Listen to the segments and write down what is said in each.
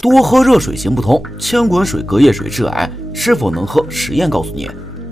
多喝热水行不通，千滚水隔夜水致癌，是否能喝？实验告诉你。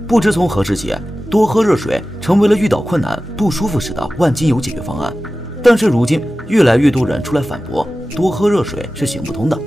不知从何时起，多喝热水成为了遇到困难不舒服时的万金油解决方案。但是如今，越来越多人出来反驳，多喝热水是行不通的。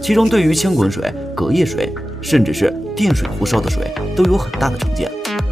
其中，对于千滚水、隔夜水，甚至是电水壶烧的水，都有很大的成见。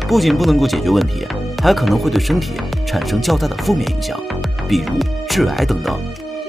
不仅不能够解决问题，还可能会对身体产生较大的负面影响，比如致癌等等。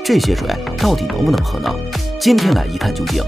这些水到底能不能喝呢？今天来一探究竟。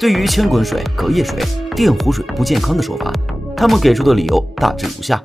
对于千滚水、隔夜水、电壶水不健康的说法，他们给出的理由大致如下：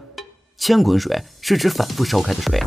千滚水是指反复烧开的水，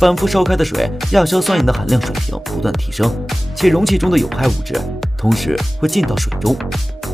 反复烧开的水，亚硝酸盐的含量水平不断提升，且容器中的有害物质同时会进到水中。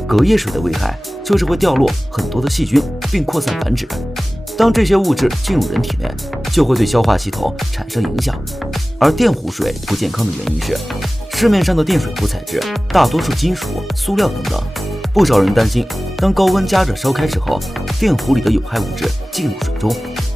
隔夜水的危害就是会掉落很多的细菌，并扩散繁殖。当这些物质进入人体内，就会对消化系统产生影响。而电壶水不健康的原因是。市面上的电水壶材质大多数金属、塑料等等，不少人担心，当高温加热烧开之后，电壶里的有害物质进入水中。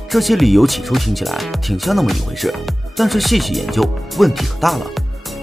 这些理由起初听起来挺像那么一回事，但是细细研究，问题可大了。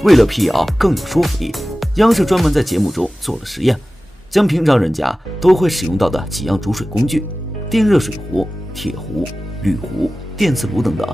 为了辟谣更有说服力，央视专门在节目中做了实验，将平常人家都会使用到的几样煮水工具——电热水壶、铁壶、铝壶、电磁炉等等，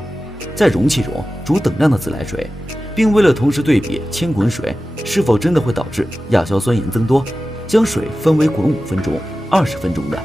在容器中煮等量的自来水。并为了同时对比千滚水是否真的会导致亚硝酸盐增多，将水分为滚五分钟、二十分钟的，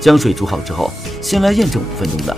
将水煮好之后，先来验证五分钟的。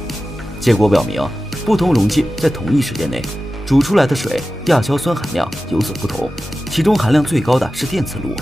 结果表明，不同容器在同一时间内煮出来的水亚硝酸含量有所不同，其中含量最高的是电磁炉，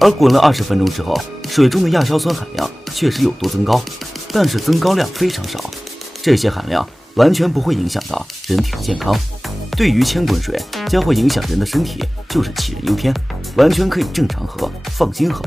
而滚了二十分钟之后，水中的亚硝酸含量确实有多增高，但是增高量非常少，这些含量完全不会影响到人体的健康。对于千滚水将会影响人的身体，就是杞人忧天，完全可以正常喝，放心喝。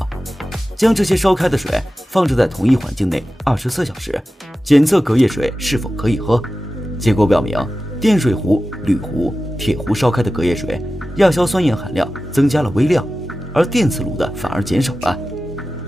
将这些烧开的水放置在同一环境内二十四小时，检测隔夜水是否可以喝。结果表明，电水壶、铝壶、铁壶烧开的隔夜水亚硝酸盐含量增加了微量，而电磁炉的反而减少了。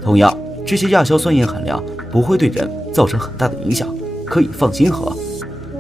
同样，这些亚硝酸盐含量不会对人造成很大的影响，可以放心喝。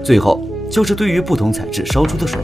最后。就是对于不同材质烧出的水，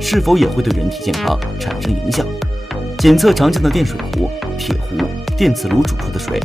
是否也会对人体健康产生影响？检测常见的电水壶、铁壶、电磁炉煮出的水，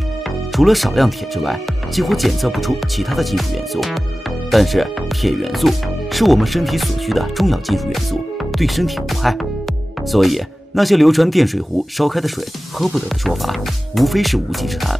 除了少量铁之外，几乎检测不出其他的金属元素。但是铁元素是我们身体所需的重要金属元素，对身体无害。所以那些流传电水壶烧开的水喝不得的说法，无非是无稽之谈。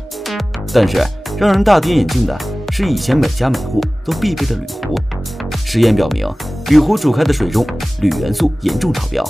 但是让人大跌眼镜的是，以前每家每户都必备的铝壶。实验表明，铝壶煮开的水中铝元素严重超标，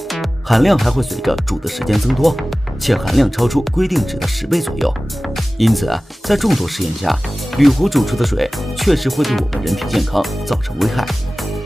含量还会随着煮的时间增多，且含量超出规定值的十倍左右。因此，在众多实验下，铝壶煮出的水确实会对我们人体健康造成危害。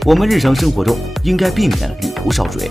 我们日常生活中应该避免铝壶烧水。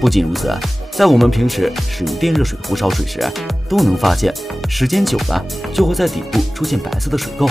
不仅如此，在我们平时使用电热水壶烧水时，都能发现时间久了就会在底部出现白色的水垢，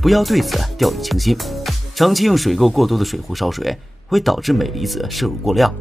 不要对此掉以轻心。长期用水垢过多的水壶烧水，会导致镁离子摄入过量。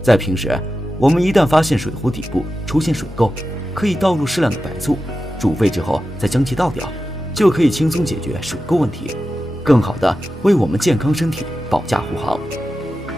在平时，我们一旦发现水壶底部出现水垢，可以倒入适量的白醋，煮沸之后再将其倒掉，就可以轻松解决水垢问题，更好的为我们健康身体保驾护航。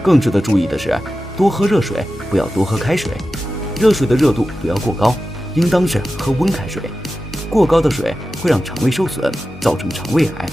更值得注意的是，多喝热水，不要多喝开水。热水的热度不要过高，应当是喝温开水。过高的水会让肠胃受损，造成肠胃癌。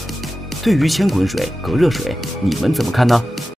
对于千滚水、隔热水，你们怎么看呢？